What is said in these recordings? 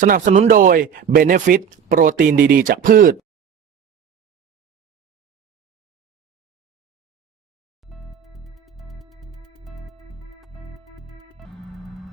สนับสนุนโดย Benefit โปรตีนดีๆ จากพืช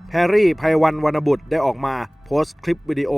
แพรรี่ไพวันวรรณบุตรได้ออกมาโพสต์คลิปวิดีโอ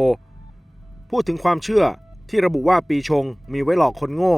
พูดถึงความเชื่อที่ระบุว่าปีชงมีไว้หลอกคนโง่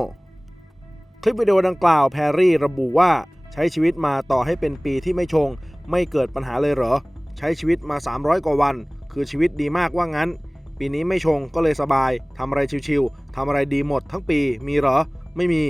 คลิปวิดีโอดังกล่าวแพรรี่ระบุว่าใช้ชีวิตมาต่อให้เป็นปีที่ไม่ชง ไม่เกิดปัญหาเลยเหรอ ใช้ชีวิตมา 300 กว่าวัน คือชีวิตดีมากว่างั้น ปีนี้ไม่ชงก็เลยสบายทำอะไรชิวๆทำอะไรดีหมดทั้งปีมีเหรอ ไม่มี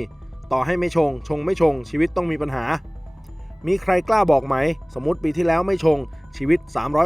ต่อให้ไม่ชง ชงไม่ชง ชีวิตต้องมีปัญหา มีใครกล้าบอกไหม สมมติปีที่แล้วไม่ชง ชีวิต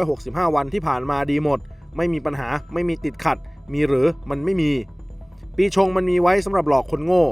365 วันที่ผ่านมาดีหมด ไม่มีปัญหาไม่มีติดขัด มีหรือมันไม่มี ปีชงมันมีไว้สำหรับหลอกคนโง่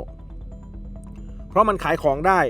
เพราะมันขายของได้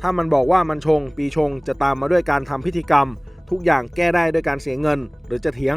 ถ้ามันบอกว่ามันชง ปีชงจะตามมาด้วยการทำพิธีกรรมทุกอย่างแก้ได้ด้วยการเสียเงินหรือจะเถียง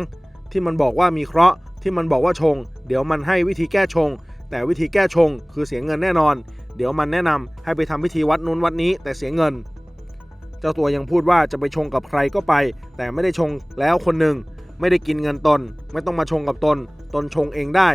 ที่มันบอกว่ามีเคราะห์ที่มันบอกว่าชง เดี๋ยวมันให้วิธีแก้ชง แต่วิธีแก้ชง คือเสียเงินแน่นอน เดี๋ยวมันแนะนำให้ไปทำพิธีวัดนู้นวัดนี้ แต่เสียเงิน เจ้าตัวยังพูดว่าจะไปชงกับใครก็ไป แต่ไม่ได้ชงแล้วคนหนึ่งไม่ได้กินเงินตน ไม่ต้องมาชงกับตน ตนชงเองได้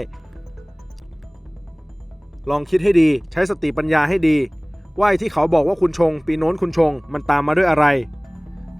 ลองคิดให้ดีใช้สติปัญญาให้ดีว่าไอ้ที่เขาบอกว่าคุณชง ปีโน้นคุณชง มันตามมาด้วยอะไร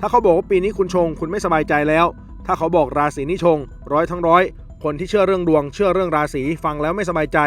ถ้าเขาบอกว่าปีนี้คุณชง คุณไม่สบายใจแล้ว ถ้าเขาบอกราศีนี้ชงร้อยทั้งร้อยคนที่เชื่อเรื่องดวงเชื่อเรื่องราศีฟังแล้วไม่สบายใจ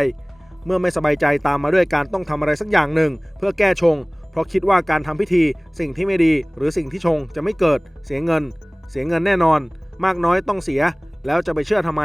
เมื่อไม่สบายใจตามมาด้วยการต้องทำอะไรสักอย่างหนึ่ง เพื่อแก้ชง เพราะคิดว่าการทำพิธีสิ่งที่ไม่ดี หรือสิ่งที่ชงจะไม่เกิดเสียเงิน เสียเงินแน่นอน มากน้อยต้องเสีย แล้วจะไปเชื่อทำไม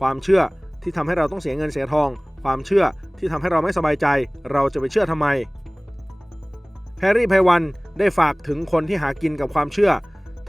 ความเชื่อที่ทำให้เราต้องเสียเงินเสียทอง ความเชื่อที่ทำให้เราไม่สบายใจ เราจะไปเชื่อทำไมแพรรี่ไพวันได้ฝากถึงคนที่หากินกับความเชื่อ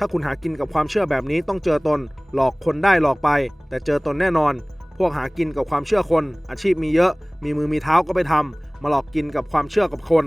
ถ้าคุณหากินกับความเชื่อแบบนี้ต้องเจอตน หลอกคนได้หลอกไป แต่เจอตนแน่นอน พวกหากินกับความเชื่อคน อาชีพมีเยอะ มีมือมีเท้าก็ไปทำมาหลอกกินกับความเชื่อกับคน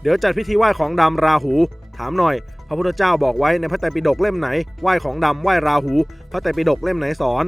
เดี๋ยวจัดพิธีไหว้ของดำราหู ถามหน่อย พระพุทธเจ้าบอกไว้ในพระไตรปิฎกเล่มไหนไหว้ของดำไหว้ราหู พระไตรปิฎกเล่มไหนสอน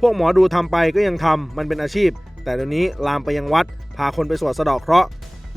พวกหมอดูทำไปก็ยังทำมันเป็นอาชีพ แต่เดี๋ยวนี้ลามไปยังวัด พาคนไปสวดสะดอกเคราะห์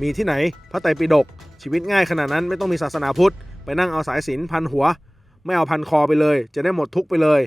มีที่ไหนพระไตรปิฎกชีวิตง่ายขนาดนั้นไม่ต้องมีศาสนาพุทธ ไปนั่งเอาสายสินพันหัว ไม่เอาพันคอไปเลย จะได้หมดทุกไปเลย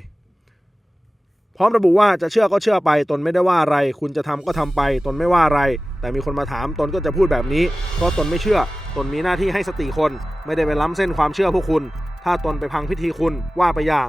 พร้อมระบุว่าจะเชื่อก็เชื่อไป ตนไม่ได้ว่าอะไร คุณจะทำก็ทำไป ตนไม่ว่าอะไร แต่มีคนมาถามตนก็จะพูดแบบนี้ เพราะตนไม่เชื่อ ตนมีหน้าที่ให้สติคน ไม่ได้ไปล้ำเส้นความเชื่อพวกคุณ ถ้าตนไปพังพิธีคุณว่าไปอย่าง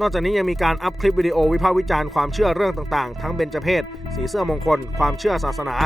นอกจากนี้ยังมีการอัพคลิปวิดีโอวิพากษ์วิจารณ์ความเชื่อเรื่องต่างๆ ทั้งเบญจเพศ สีเสื้อมงคล ความเชื่อศาสนา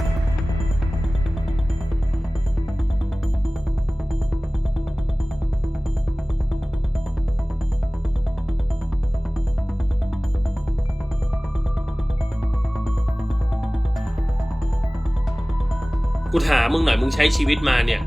กูถามมึงหน่อยมึงใช้ชีวิตมาเนี่ย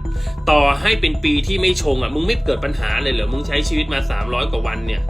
ต่อให้เป็นปีที่ไม่ชงอะ มึงไม่เกิดปัญหาเลยเหรอมึงใช้ชีวิตมา300กว่าวันเนี่ย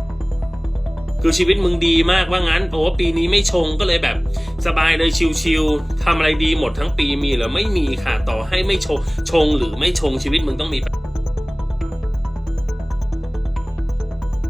คือชีวิตมึงดีมากว่างั้นโอ้ปีนี้ไม่ชงก็เลยแบบ สบายเลยชิวๆทำอะไรดีหมดทั้งปีมีหรือไม่มีค่ะต่อให้ไม่ชงชงหรือไม่ชงชีวิตมึงต้องมี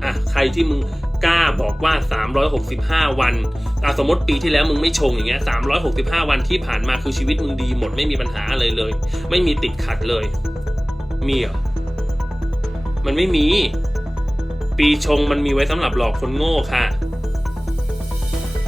อะใครที่มึง กล้าบอกว่า 365 วันอะสมมติปีที่แล้วมึงไม่ชงอย่างเงี้ย365 วันที่ผ่านมาคือชีวิตมึงดีหมดไม่มีปัญหาอะไรเลย ไม่มีติดขัดเลย มีเหรอ มันไม่มี ปีชงมันมีไว้สำหรับหลอกคนโง่ค่ะ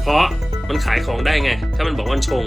เพราะมันขายของได้ไง ถ้ามันบอกว่ามันชง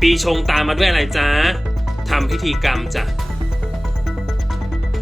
ปีชงตามมาด้วยอะไรจ๊ะทำพิธีกรรมจ้ะ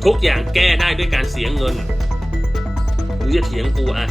ทุกอย่างแก้ได้ด้วยการเสียเงิน หรือจะเถียงกูอะ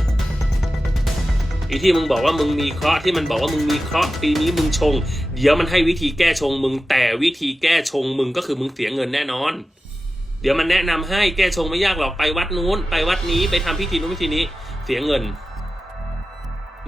ไอ้ที่มึงบอกว่ามึงมีเคราะห์ที่มันบอกว่ามึงมีเคราะห์ปีนี้มึงชง เดี๋ยวมันให้วิธีแก้ชงมึง แต่วิธีแก้ชงมึงก็คือมึงเสียเงินแน่นอน เดี๋ยวมันแนะนำให้แก้ชงไม่ยากหรอกไปวัดนู้น ไปวัดนี้ไปทำพิธีนู้นพิธีนี้เสียเงิน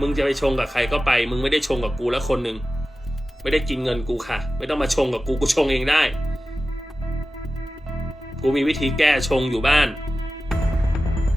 มึงจะไปชงกับใครก็ไป มึงไม่ได้ชงกับกูแล้วคนหนึ่งไม่ได้กินเงินกูค่ะ ไม่ต้องมาชงกับกูกูชงเองได้ กูมีวิธีแก้ชงอยู่บ้าน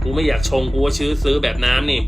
กูไม่อยากชงกูก็ซื้อซื้อแบบน้ำนี่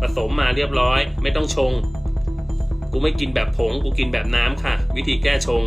ผสมมาเรียบร้อย ไม่ต้องชง กูไม่กินแบบผง กูกินแบบน้ำค่ะ วิธีแก้ชง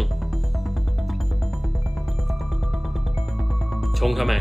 ชงทำไม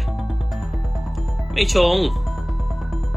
ไม่ชง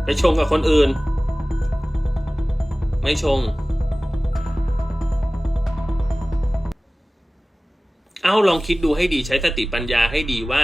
ไปชงกับคนอื่น ไม่ชง เอาลองคิดดูให้ดีใช้สติปัญญาให้ดีว่า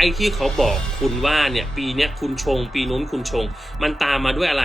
ไอ้ที่เขาบอกคุณว่าเนี่ยปีเนี้ยคุณชง ปีนู้นคุณชง มันตามมาด้วยอะไร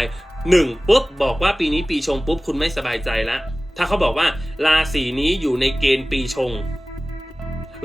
หนึ่งปุ๊บบอกว่าปีนี้ปีชงปุ๊บคุณไม่สบายใจแล้วถ้าเขาบอกว่าราศีนี้อยู่ในเกณฑ์ปีชง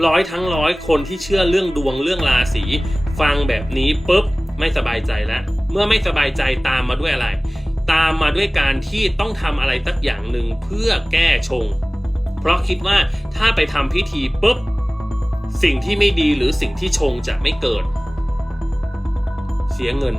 ร้อยทั้งร้อยคนที่เชื่อเรื่องดวงเรื่องราศีฟังแบบนี้ปุ๊บไม่สบายใจแล้ว เมื่อไม่สบายใจตามมาด้วยอะไร ตามมาด้วยการที่ต้องทำอะไรสักอย่างหนึ่งเพื่อแก้ชง เพราะคิดว่าถ้าไปทำพิธีปุ๊บ สิ่งที่ไม่ดีหรือสิ่งที่ชงจะไม่เกิด เสียเงิน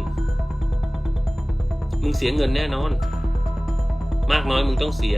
มึงเสียเงินแน่นอน มากน้อยมึงต้องเสีย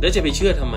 แล้วจะไปเชื่อทำไม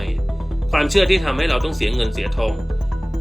ความเชื่อที่ทำให้เราต้องเสียเงินเสียทอง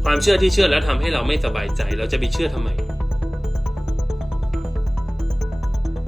ความเชื่อที่เชื่อแล้วทำให้เราไม่สบายใจ เราจะไปเชื่อทำไม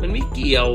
มันไม่เกี่ยว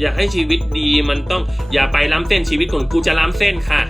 อยากให้ชีวิตดีมันต้องอย่าไปล้ำเส้นชีวิตคนกูจะล้ำเส้นค่ะ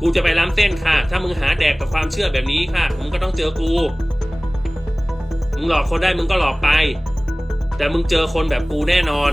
กูจะไปล้ำเส้นค่ะ ถ้ามึงหาแดกกับความเชื่อแบบนี้ค่ะมึงก็ต้องเจอกู มึงหลอกคนได้มึงก็หลอกไป แต่มึงเจอคนแบบกูแน่นอน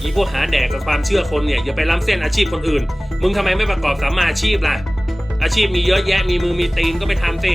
อีพวกหาแดกกับความเชื่อคนเนี่ยอย่าไปล้ำเส้นอาชีพคนอื่น มึงทำไมไม่ประกอบสามมาอาชีพล่ะ อาชีพมีเยอะแยะมีมือมีตีนก็ไปทำสิ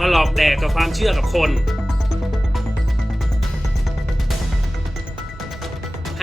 มาหลอกแดกกับความเชื่อกับคน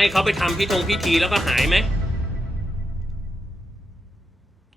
ให้เขาไปทำพิธงพิธีแล้วก็หายไหม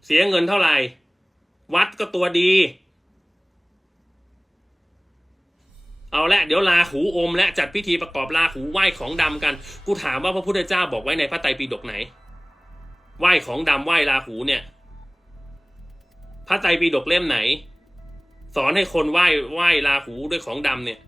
เสียเงินเท่าไหร่ วัดก็ตัวดี เอาละเดี๋ยวลาหูอมและจัดพิธีประกอบลาหูไหว้ของดำกัน กูถามว่าพระพุทธเจ้าบอกไว้ในพระไตรปิฎกไหน ไหว้ของดำไหว้ลาหูเนี่ย พระไตรปิฎกเล่มไหน สอนให้คนไหว้ไหว้ลาหูด้วยของดำเนี่ย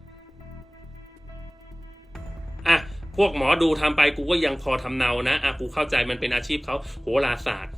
อะ พวกหมอดูทำไปกูก็ยังพอทำเนานะอะกูเข้าใจมันเป็นอาชีพเขาโหราศาสตร์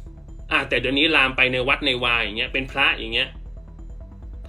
อะแต่เดี๋ยวนี้ลามไปในวัดในวายอย่างเงี้ยเป็นพระอย่างเงี้ย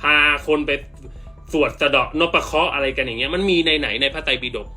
พาคนไปสวดสะเดาะนพเคาะอะไรกันอย่างเงี้ยมันมีในไหนในพระไตรปิฎก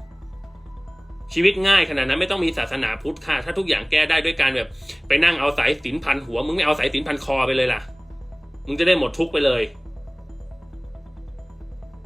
ชีวิตง่ายขนาดนั้นไม่ต้องมีศาสนาพุทธค่ะ ถ้าทุกอย่างแก้ได้ด้วยการแบบ ไปนั่งเอาสายสินพันหัว มึงไม่เอาสายสินพันคอไปเลยล่ะ มึงจะได้หมดทุกไปเลย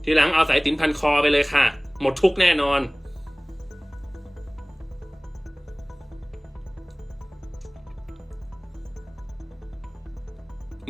ทีหลังเอาสายสินพันคอไปเลยค่ะ หมดทุกแน่นอน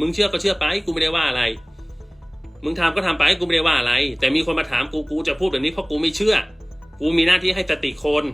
มึงเชื่อก็เชื่อไปกูไม่ได้ว่าอะไร มึงทำก็ทำไปกูไม่ได้ว่าอะไร แต่มีคนมาถามกูกูจะพูดแบบนี้เพราะกูไม่เชื่อ กูมีหน้าที่ให้สติคน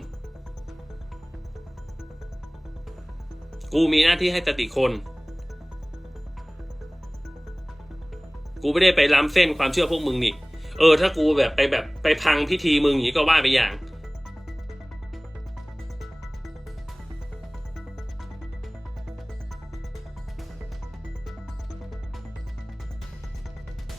กูมีหน้าที่ให้สติคน กูไม่ได้ไปล้ำเส้นความเชื่อพวกมึงนี่ เออ ถ้ากูแบบไปแบบไปพังพิธีมึงอย่างนี้ก็ว่าไปอย่าง